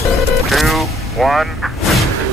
two, one.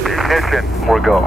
Ignition. We're go.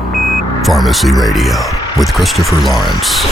Pharmacy Radio with Christopher Lawrence.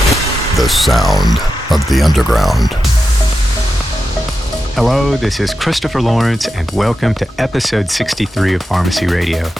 The sound of the underground. Hello, this is Christopher Lawrence, and welcome to episode 63 of Pharmacy Radio.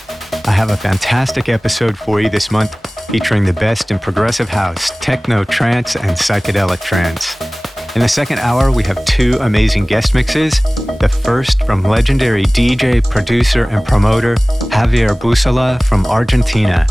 I have a fantastic episode for you this month featuring the best in progressive house, techno, trance, and psychedelic trance. In the second hour, we have two amazing guest mixes. The first from legendary DJ, producer, and promoter Javier Bussola from Argentina.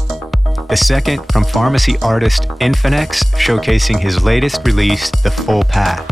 The second from pharmacy artist INFINX, showcasing his latest release, The Full Path.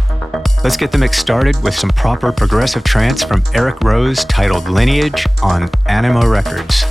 Let's get the mix started with some proper progressive trance from Eric Rose titled Lineage on Animo Records.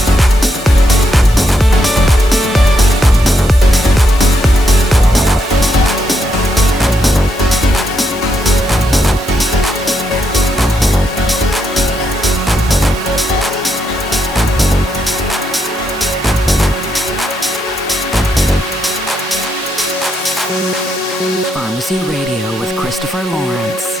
Radio with Christopher Lawrence.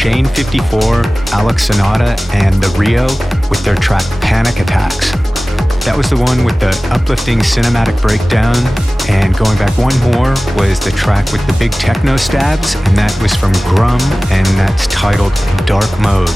Shane 54, Alex Sonata, and The Rio with their track Panic Attacks. That was the one with the uplifting cinematic breakdown. And going back one more was the track with the big techno stabs, and that was from Grum, and that's titled Dark Mode.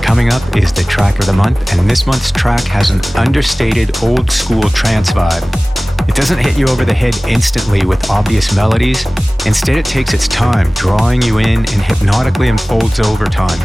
Coming up is the track of the month, and this month's track has an understated old school trance vibe. It doesn't hit you over the head instantly with obvious melodies. Instead, it takes its time, drawing you in and hypnotically unfolds over time.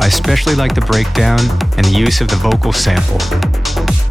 I especially like the breakdown and the use of the vocal sample.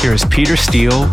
Here is Peter Steele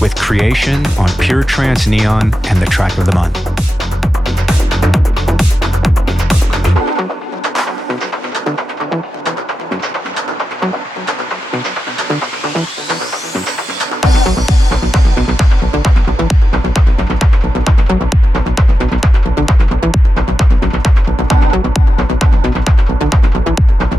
with Creation on Pure Trance Neon and the track of the month.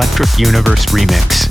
Electric Universe remix.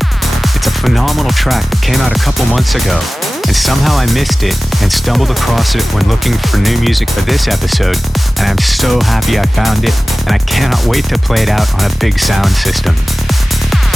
It's a phenomenal track that came out a couple months ago, and somehow I missed it and stumbled across it when looking for new music for this episode, and I'm so happy I found it, and I cannot wait to play it out on a big sound system.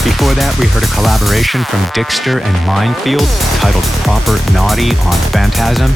Before that, we heard a collaboration from Dickster and Mindfield titled Proper Naughty on Phantasm.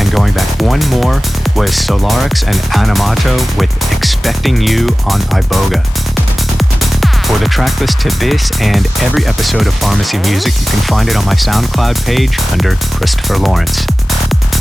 And going back one more was Solarix and Animato with Expecting You on Iboga. For the tracklist to this and every episode of Pharmacy Music, you can find it on my SoundCloud page under Christopher Lawrence.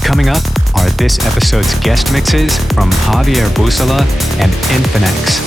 Coming up are this episode's guest mixes from Javier Bussola and INFINX.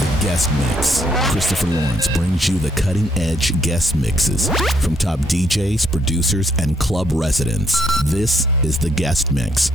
The Guest mix. Christopher Lawrence brings you the cutting edge guest mixes from top DJs, producers, and club residents. This is the guest mix.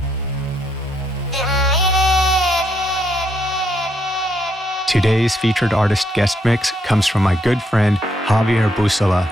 Today's featured artist guest mix comes from my good friend Javier Bussola,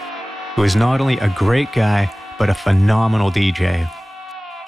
who is not only a great guy, but a phenomenal DJ.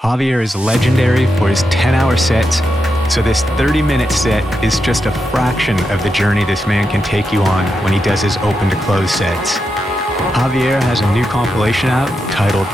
Javier is legendary for his 10 hour sets so this 30 minute set is just a fraction of the journey this man can take you on when he does his open to close sets. Javier has a new compilation out titled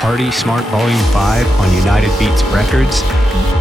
Party Smart Volume 5 on United Beats Records.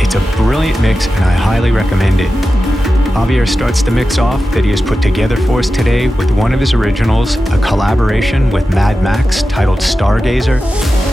It's a brilliant mix and I highly recommend it. Javier starts the mix off that he has put together for us today with one of his originals, a collaboration with Mad Maxx titled Stargazer,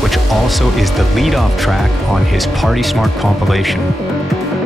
which also is the lead-off track on his Party Smart compilation.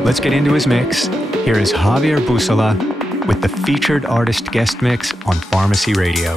Let's get into his mix. Here is Javier Bussola with the featured artist guest mix on Pharmacy Radio.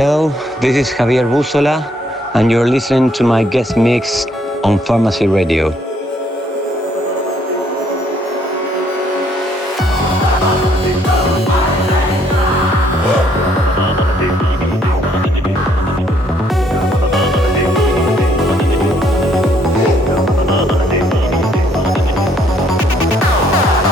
Hello, this is Javier Bussola, and you're listening to my guest mix on Pharmacy Radio.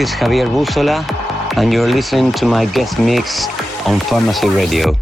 Is Javier Bussola, and you're listening to my guest mix on Pharmacy Radio.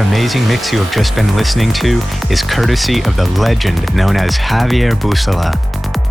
Amazing mix you have just been listening to is courtesy of the legend known as Javier Bussola.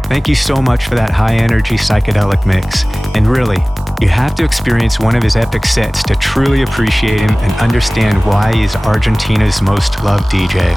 Thank you so much for that high energy psychedelic mix. And really, you have to experience one of his epic sets to truly appreciate him and understand why he's Argentina's most loved DJ.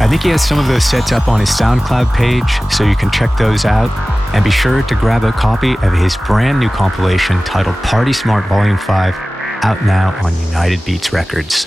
I think he has some of those sets up on his SoundCloud page, so you can check those out. And be sure to grab a copy of his brand new compilation titled Party Smart Volume 5, out now on United Beats Records.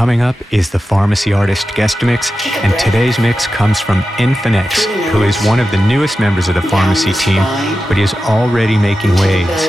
Coming up is the pharmacy artist guest mix, and today's mix comes from INFINX, who is one of the newest members of the pharmacy team, but he is already making waves.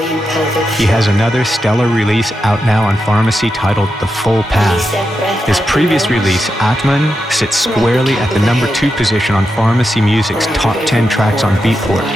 He has another stellar release out now on pharmacy titled The Full Path. His previous release, Atman, sits squarely at the number two position on pharmacy music's top 10 tracks on Beatport,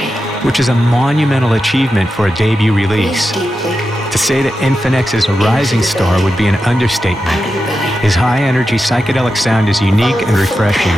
which is a monumental achievement for a debut release. To say that INFINX is a rising star would be an understatement. His high energy psychedelic sound is unique and refreshing.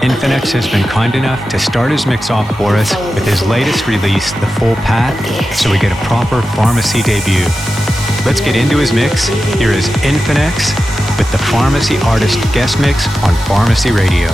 INFINX has been kind enough to start his mix off for us with his latest release, The Full Path, so we get a proper pharmacy debut. Let's get into his mix. Here is INFINX with the Pharmacy Artist guest mix on Pharmacy Radio.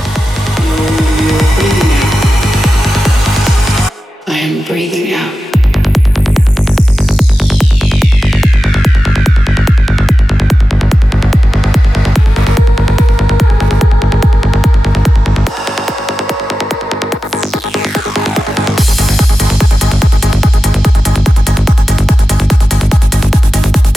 I am breathing out.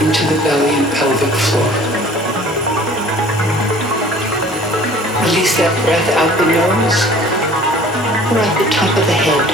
into the belly and pelvic floor. Release that breath out the nose or out the top of the head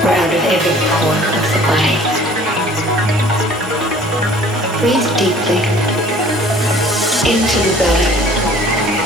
or out of every pore of the body. Breathe deeply into the belly,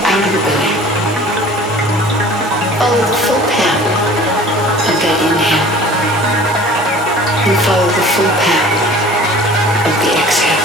out of the belly. Follow the full path of that inhale and follow the full path with the exhale.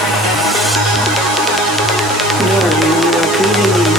Knowing you are breathing in.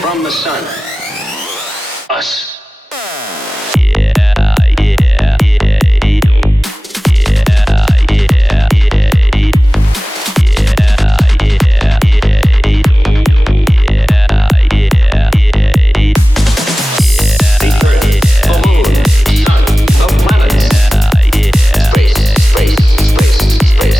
from the sun. Us.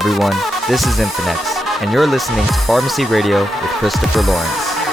Everyone, this is INFINX, and you're listening to Pharmacy Radio with Christopher Lawrence.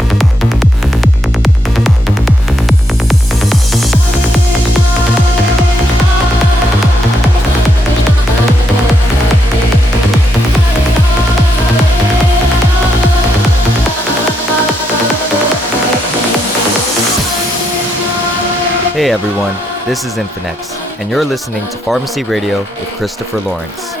Everyone, this is INFINX, and you're listening to Pharmacy Radio with Christopher Lawrence.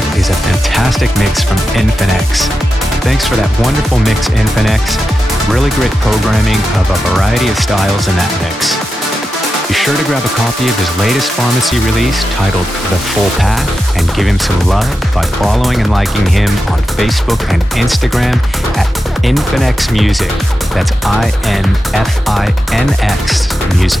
Latest pharmacy release titled The Full Path and give him some love by following and liking him on Facebook and Instagram at INFINX Music. That's I N F I N X Music.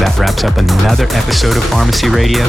That wraps up another episode of Pharmacy Radio.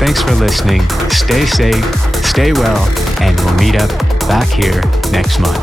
Thanks for listening. Stay safe, stay well, and we'll meet up back here next month.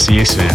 See you soon.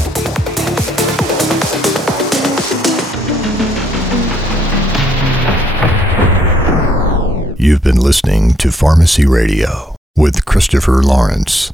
You've been listening to Pharmacy Radio with Christopher Lawrence.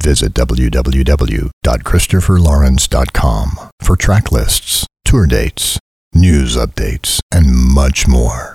Visit www.christopherlawrence.com for track lists, tour dates, news updates, and much more.